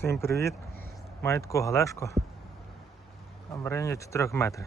Всім привіт! Маю таку галешку в районі 4 метрів.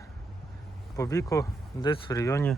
По віку десь в районі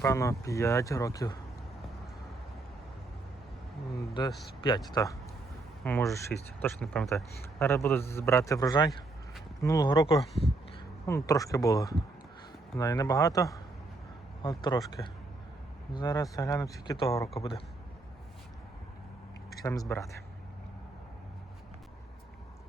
певно 5 років. Десь 5, так. Може 6, точно не пам'ятаю. Зараз буду збирати врожай. Минулого року ну, трошки було. Знаю, небагато, але трошки. Зараз глянемо, скільки того року буде. Почнемо збирати.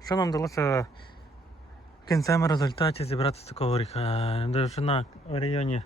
Що нам вдалося в кінцевому результаті зібрати з такого горіха? Довжина в районі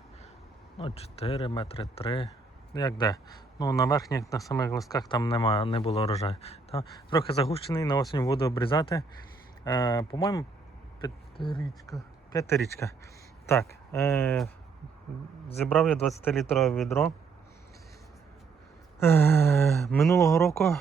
ну, 4 метри 3. Як де? Ну, на верхніх, на самих листках там нема, не було врожаю. Та, трохи загущений, на осінь буду обрізати. Е, по-моєму, п'ятирічка. П'ятирічка. Так. Е, зібрав я 20-літрове відро. Е, минулого року,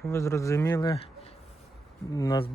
щоб ви зрозуміли, у нас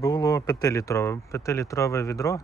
було 5-літрове, 5-літрове відро,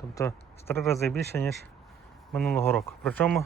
тобто в три рази більше, ніж минулого року. Причому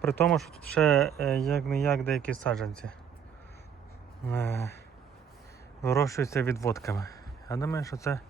при тому, що тут ще як не як деякі саджанці е, вирощуються відводками. Я думаю, що це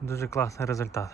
дуже класний результат.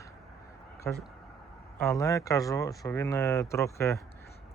Але кажу, що він е, трохи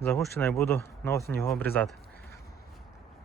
загущений і буду на осінь його обрізати.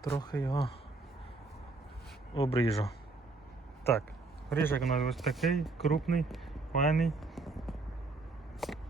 Трохи його обріжу. Так, ріжок у нас ось такий, крупний, файний.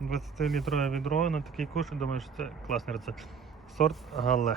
20-літрове відро на такий куш, думаю, що це класний рецепт. Сорт Гале.